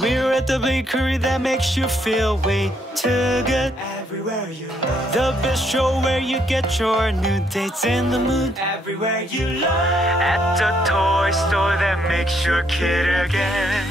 We're at the bakery that makes you feel way too good. Everywhere you love. The bistro where you get your new dates in the mood. Everywhere you love. At the toy store that makes your kid again.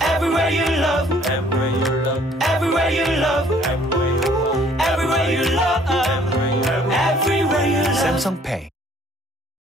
Everywhere you love. Everywhere you love. Everywhere you love. Everywhere you love. Everywhere you love. Everywhere you love. Samsung Pay